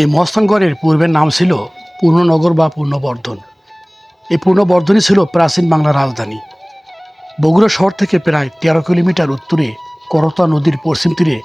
এই মহস্থানগড়ের পূর্বের নাম ছিল পূর্ণনগর বা পূর্ণবর্ধন। এই পূর্ণবর্ধনই ছিল প্রাচীন বাংলার রাজধানী। বগুড়া শহর থেকে প্রায় তেরো কিলোমিটার উত্তরে করতা নদীর পশ্চিম তীরে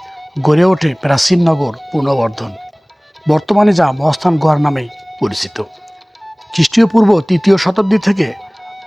গড়ে ওঠে প্রাচীন নগর পূর্ণবর্ধন। বর্তমানে যা মহস্থানগড় নামে পরিচিত। খ্রিস্টীয় পূর্ব তৃতীয় শতাব্দী থেকে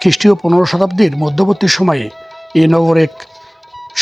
খ্রিস্টীয় পনেরো শতাব্দীর মধ্যবর্তী সময়ে এ নগর এক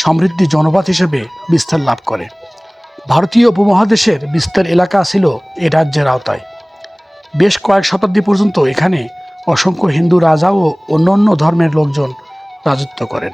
সমৃদ্ধি জনপদ হিসেবে বিস্তার লাভ করে। ভারতীয় উপমহাদেশের বিস্তার এলাকা ছিল এ রাজ্যের আওতায়। বেশ কয়েক শতাব্দী পর্যন্ত এখানে অসংখ্য হিন্দু রাজা ও অন্যান্য ধর্মের লোকজন রাজত্ব করেন।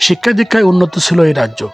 শিক্ষা দীক্ষায় উন্নত ছিল এই রাজ্য।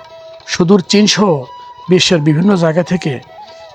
সুদূর চীনসহ বিশ্বের বিভিন্ন জায়গা থেকে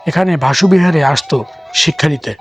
এখানে ভাসুবিহারে আসত শিক্ষা নিতে।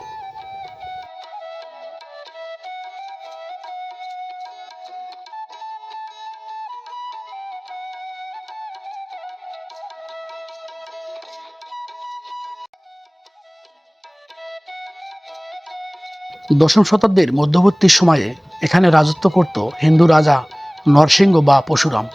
দশম শতাব্দীর মধ্যবর্তী সময়ে এখানে রাজত্ব করত হিন্দু রাজা নরসিংহ বা পশুরাম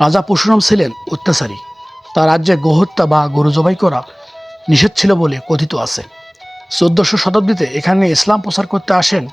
রাজা পশুরাম ছিলেন অত্যাচারী। তার রাজ্যে গোহত্যা বা গরু জবাই করা নিষেধ ছিল বলে কথিত আছে। চোদ্দশো শতাব্দীতে এখানে ইসলাম প্রচার করতে আসেন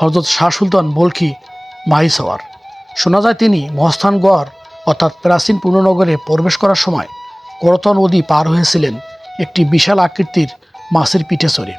হজরত শাহ সুলতান বলখি মাহিসওয়ার শোনা যায় তিনি মহস্থানগড় অর্থাৎ প্রাচীন পূর্ণনগরে প্রবেশ করার সময় করতা নদী পার হয়েছিলেন একটি বিশাল আকৃতির মাছের পিঠে চড়ে।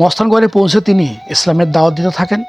মস্তানগড়ে পৌঁছে তিনি ইসলামের দাওয়াত দিতে থাকেন।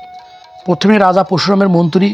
প্রথমে রাজা পরশুরামের মন্ত্রী,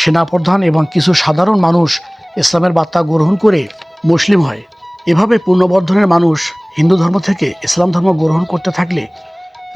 সেনাপ্রধান এবং কিছু সাধারণ মানুষ ইসলামের বার্তা গ্রহণ করে মুসলিম হয়। এভাবে পূর্ণবর্ধনের মানুষ হিন্দু ধর্ম থেকে ইসলাম ধর্ম গ্রহণ করতে থাকলে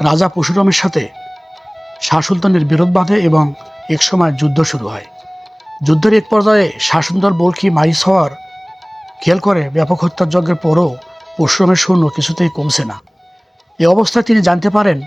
রাজা পরশুরামের সাথে শাহ সুলতানের বিরোধ বাঁধে এবং একসময় যুদ্ধ শুরু হয়। যুদ্ধের এক পর্যায়ে শাহ সুন্দর বলকি মাইস হওয়ার খেয়াল করে, ব্যাপক হত্যাযজ্ঞের পরও পরশুরামের সৈন্য কিছুতেই কমছে না। এই অবস্থায় তিনি জানতে পারেন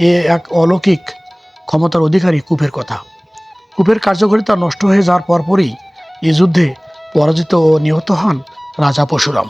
এ এক অলৌকিক ক্ষমতার অধিকারী কূপের কথা। কূপের কার্যকারিতা নষ্ট হয়ে যাওয়ার পরপরই এ যুদ্ধে পরাজিত ও নিহত হন রাজা পরশুরাম।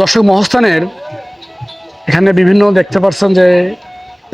দর্শক মহস্থানের এখানে বিভিন্ন দেখতে পাচ্ছেন যে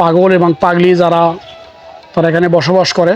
পাগল এবং পাগলি যারা, তারা এখানে বসবাস করে।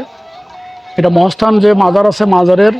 এটা মহস্থান যে মাজার আছে, মাজারের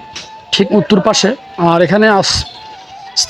ঠিক উত্তর পাশে। আর এখানে আজ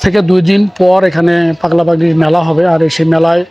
থেকে দুই দিন পর এখানে পাগলা পাগলির মেলা হবে। আর এই সেই মেলায়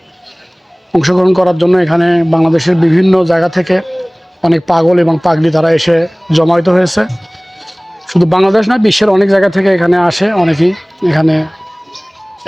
অংশগ্রহণ করার জন্য এখানে বাংলাদেশের বিভিন্ন জায়গা থেকে অনেক পাগল এবং পাগলি তারা এসে জমায়িত হয়েছে। শুধু বাংলাদেশ না বিশ্বের অনেক জায়গা থেকে এখানে আসে। অনেকেই এখানে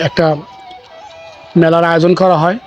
একটা মেলার আয়োজন করা হয়।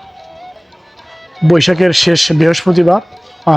বৈশাখের শেষ বৃহস্পতিবার,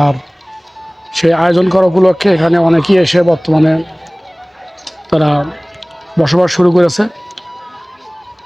আর সেই আয়োজন করা উপলক্ষে এখানে অনেকেই এসে বর্তমানে তারা বসবাস শুরু করেছে।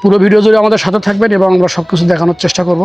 পুরো ভিডিও জুড়ে আমাদের সাথে থাকবেন এবং আমরা সব কিছু দেখানোর চেষ্টা করব।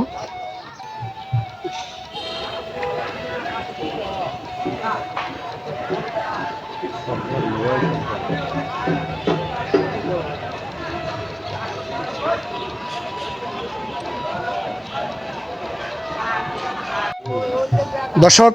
দর্শক,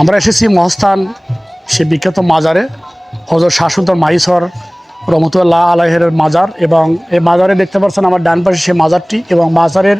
আমরা এসেছি মহস্থান সে বিখ্যাত মাজারে হজর শাহ সুলতান মাইসর রহমতুল্লাহ আলাহের মাজার এবং এই মাজারে দেখতে পাচ্ছেন আমার ডান পাশে সেই মাজারটি এবং মাজারের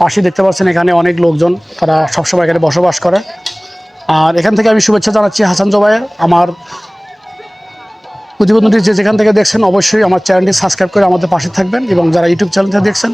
পাশে দেখতে পাচ্ছেন এখানে অনেক লোকজন, তারা সবসময় এখানে বসবাস করে। আর এখান থেকে আমি শুভেচ্ছা জানাচ্ছি হাসান জবাইয়ের আমার প্রতিবেদনটি যে যেখান থেকে দেখছেন অবশ্যই আমার চ্যানেলটি সাবস্ক্রাইব করে আমাদের পাশে থাকবেন এবং যারা ইউটিউব চ্যানেল দেখছেন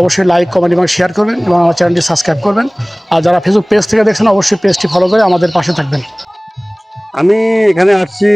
অবশ্যই লাইক কমেন্ট এবং শেয়ার করবেন এবং আমার চ্যানেলটি সাবস্ক্রাইব করবেন। আর যারা ফেসবুক পেজ থেকে দেখছেন অবশ্যই পেজটি ফলো করে আমাদের পাশে থাকবেন। আমি এখানে আসছি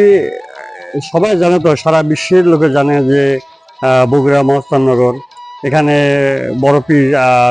সবাই জানে তো সারা বিশ্বের লোকে জানে যে বগুড়া মহস্তাননগর এখানে পীর আহ,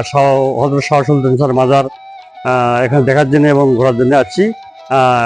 শাহ সুলতান স্যার মাজার এখানে দেখার জন্য এবং ঘোরার জন্য আসছি।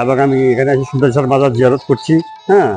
এবং আমি এখানে আছি সুলতান স্যার মাজার জিয়ারত করছি হ্যাঁ?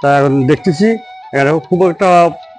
তা এখন দেখতেছি এখানে খুব একটা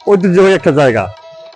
ঐতিহ্যবাহী একটা জায়গা।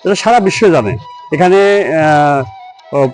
এটা সারা বিশ্বে জানে। এখানে আহ,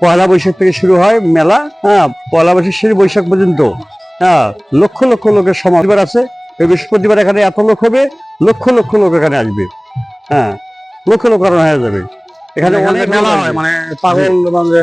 পয়লা বৈশাখ থেকে শুরু হয় মেলা হ্যাঁ পয়লা বৈশাখ শেষ বৈশাখ পর্যন্ত হ্যাঁ লক্ষ লক্ষ লোকের সমাবেশ আছে এই বৃহস্পতিবার এখানে এত লোক হবে লক্ষ লক্ষ লোক এখানে আসবে হ্যাঁ লক্ষ লোক আরও হয়ে যাবে। এখানে অনেক মেলা হয় মানে পাগল মানে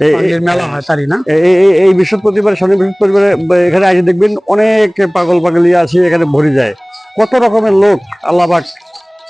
এই- বৃহস্পতিবার শনি বৃহস্পতিবারে এখানে আসে দেখবেন অনেক পাগল পাগলি আছে এখানে ভরে যায়। কত রকমের লোক আল্লাহবাক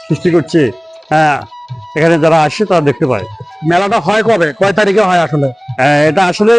সৃষ্টি করছে হ্যাঁ এখানে যারা আসে তারা দেখতে পায়। মেলাটা হয় কবে? কয় তারিখে হয় আসলে? আহ, এটা আসলে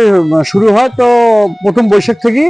শুরু হয় তো প্রথম বৈশাখ থেকে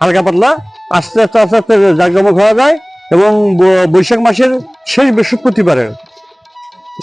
হালকা পাতলা। আস্তে আস্তে আস্তে আস্তে জাঁকজমক হওয়া যায় এবং বৈশাখ মাসের শেষ বৃহস্পতিবারে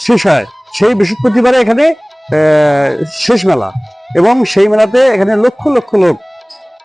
শেষ হয়। সেই বৃহস্পতিবারে এখানে আহ, শেষ মেলা এবং সেই মেলাতে এখানে লক্ষ লক্ষ লোক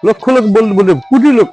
লক্ষ লোক বল বলতে কোটি লোক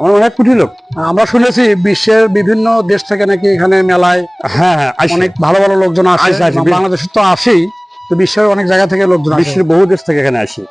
আমার মনে হয় লোক। আমরা শুনেছি বিশ্বের বিভিন্ন দেশ থেকে নাকি এখানে মেলায় হ্যাঁ হ্যাঁ অনেক ভালো ভালো লোকজন আসে। বাংলাদেশে তো আসেই তো বিশ্বের অনেক জায়গা থেকে লোকজন বিশ্বের বহু দেশ থেকে এখানে আসে।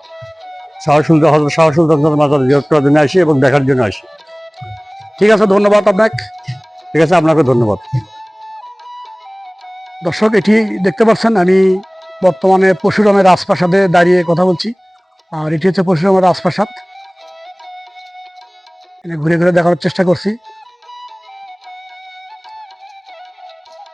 শাহ সুলতান হজরত শাহ সুলতান করার জন্য আসি এবং দেখার জন্য আসি। ঠিক আছে ধন্যবাদ আপনাকে। ঠিক আছে আপনাকে ধন্যবাদ। দর্শক এটি দেখতে পাচ্ছেন আমি বর্তমানে পরশুরামের রাজপ্রাসাদে দাঁড়িয়ে কথা বলছি। আর এটি হচ্ছে পরশুরামের রাজপ্রাসাদ। ঘুরে ঘুরে দেখানোর চেষ্টা করছি।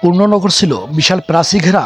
পূর্ণনগর ছিল বিশাল প্রাচী ঘেরা,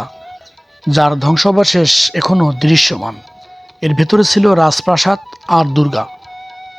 যার ধ্বংসাবশেষ এখনও দৃশ্যমান। এর ভেতরে ছিল রাজপ্রাসাদ আর দুর্গা।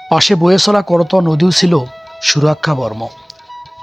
পাশে বয়ে চলা করত নদীও ছিল সুরক্ষা বর্ম।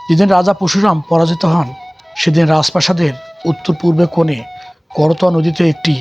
যেদিন রাজা পরশুরাম পরাজিত হন, সেদিন রাজপ্রাসাদের উত্তর পূর্বে কোণে করতোয়া নদীতে একটি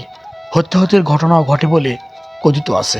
হত্যাহতির ঘটনাও ঘটে বলে কথিত আছে।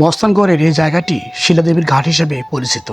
মস্তানগড়ের এই জায়গাটি শিলাদেবীর ঘাট হিসেবে পরিচিত।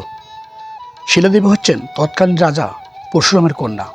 শিলাদেবী হচ্ছেন তৎকালীন রাজা পরশুরামের কন্যা।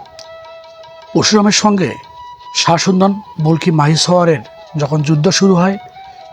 পরশুরামের সঙ্গে শাসুন্দন বলকি মাহিসওয়ারের যখন যুদ্ধ শুরু হয়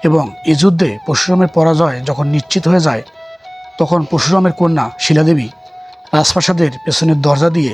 এবং এই যুদ্ধে পরশুরামের পরাজয় যখন নিশ্চিত হয়ে যায়, তখন পরশুরামের কন্যা শিলাদেবী রাজপ্রাসাদের পেছনের দরজা দিয়ে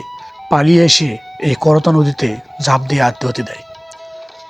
পালিয়ে এসে এই করতা নদীতে ঝাঁপ দিয়ে আত্মহতি দেয়।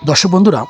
দর্শক বন্ধুরা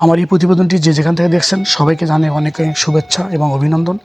আমার এই প্রতিবেদনটি যে যেখান থেকে দেখছেন, সবাইকে জানে অনেক অনেক শুভেচ্ছা এবং অভিনন্দন।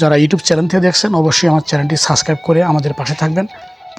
যারা ইউটিউব চ্যানেল থেকে দেখছেন, অবশ্যই আমার চ্যানেলটি সাবস্ক্রাইব করে আমাদের পাশে থাকবেন।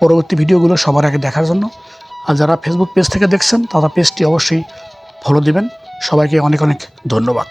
পরবর্তী ভিডিওগুলো সবার আগে দেখার জন্য। আর যারা ফেসবুক পেজ থেকে দেখছেন, তারা পেজটি অবশ্যই ফলো দেবেন। সবাইকে অনেক অনেক ধন্যবাদ।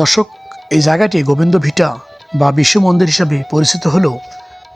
দর্শক, এই জায়গাটি গোবিন্দ ভিটা বা বিশ্ব মন্দির হিসেবে পরিচিত হলেও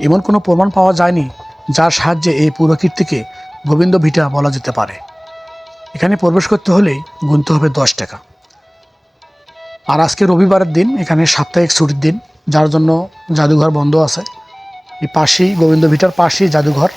এমন কোনো প্রমাণ পাওয়া যায়নি যার সাহায্যে এই পুরকীর্তিকে গোবিন্দ ভিটা বলা যেতে পারে। এখানে প্রবেশ করতে হলে গুনতে হবে দশ টাকা। আর আজকে রবিবারের দিন, এখানে সাপ্তাহিক ছুটির দিন, যার জন্য জাদুঘর বন্ধ আছে। এই পাশেই, গোবিন্দ ভিটার পাশেই জাদুঘর।